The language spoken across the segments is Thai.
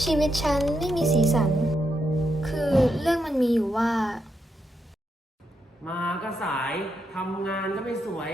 ชีวิตฉันไม่มีสีสัน คือเรื่องมันมีอยู่ว่า มาก็สายทำงานก็ไม่สวย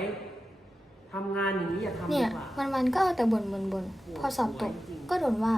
ทำงานอย่างนี้อย่าทำเนี่ดียกว่าวันวันๆก็เอาแต่บ่นบ่นบ่นพอสอบตกก็โดนว่า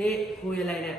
นี่คุยอะไรเนี่ย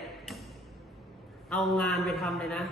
เอางานไปทำเลยนะ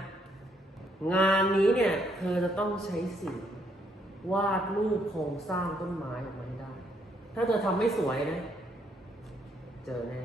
งานนี้เนี่ย เธอจะต้องใช้สีวาดรูปโครงสร้างต้นไม้ออกมาให้ได้ ถ้าเธอทำไม่สวยนะ เจอแน่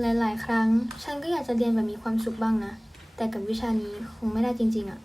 หลายๆ ครั้ง ฉันก็อยากจะเรียนแบบมีความสุขบ้างนะ แต่กับวิชานี้คงไม่ได้จริง ๆอะ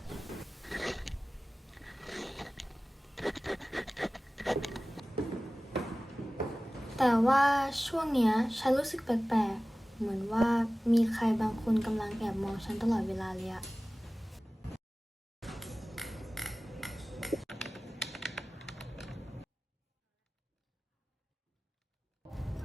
แต่ว่าช่วงเนี้ย ฉันรู้สึกแปลกๆ เหมือนว่ามีใครบางคนกำลังแอบมองฉันตลอดเวลาเลยอะ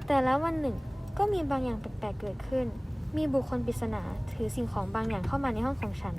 แต่แล้ววันหนึ่ง ก็มีบางอย่างแปลกๆเกิดขึ้น มีบุคคลปริศนาถือสิ่งของบางอย่างเข้ามาในห้องของฉัน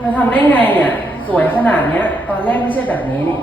เธอทำได้ไงเนี่ย สวยขนาดเนี้ย ตอนแรกไม่ใช่แบบนี้นี่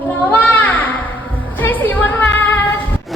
เพราะว่า ใช้สีวันมา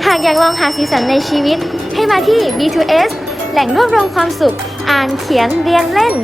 หากอยากลองหาสีสันในชีวิต ให้มาที่ B2S แหล่งรวบรวมความสุข อ่านเขียนเรียนเล่น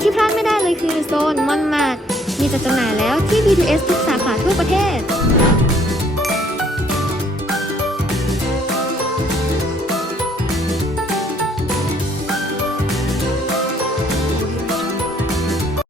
ที่พลาดไม่ได้เลยคือโซนมอนมาดมีจัดจำหน่ายแล้วที่ B2S ทุกสาขาทั่วประเทศ